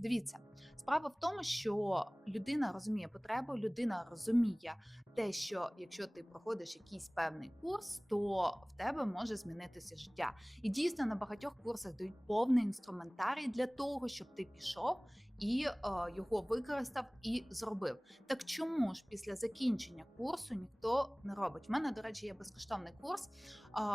Дивіться, справа в тому, що людина розуміє потребу, людина розуміє те, що якщо ти проходиш якийсь певний курс, то в тебе може змінитися життя. І дійсно на багатьох курсах дають повний інструментарій для того, щоб ти пішов і е, його використав і зробив. Так чому ж після закінчення курсу ніхто не робить? У мене, до речі, є безкоштовний курс.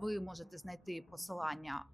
Ви можете знайти посилання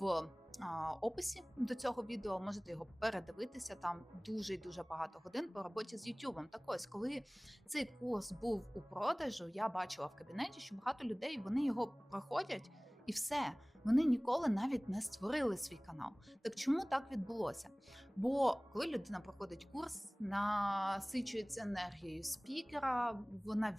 в а, описі до цього відео. Можете його передивитися. Там дуже і дуже багато годин по роботі з YouTube. Так ось, коли цей курс був у продажу, я бачила в кабінеті, що багато людей вони його проходять. І все, вони ніколи навіть не створили свій канал. Так чому так відбулося? Бо коли людина проходить курс, насичується енергією спікера, вона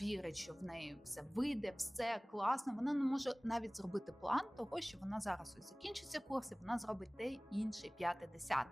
вірить, що в неї все вийде, все класно. Вона не може навіть зробити план того, що вона зараз ось закінчиться курс, і вона зробить те інше, п'яте, десяте.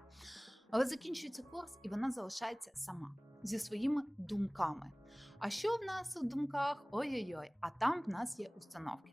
Але закінчується курс, і вона залишається сама зі своїми думками. А що в нас у думках? Ой-ой-ой, а там в нас є установки.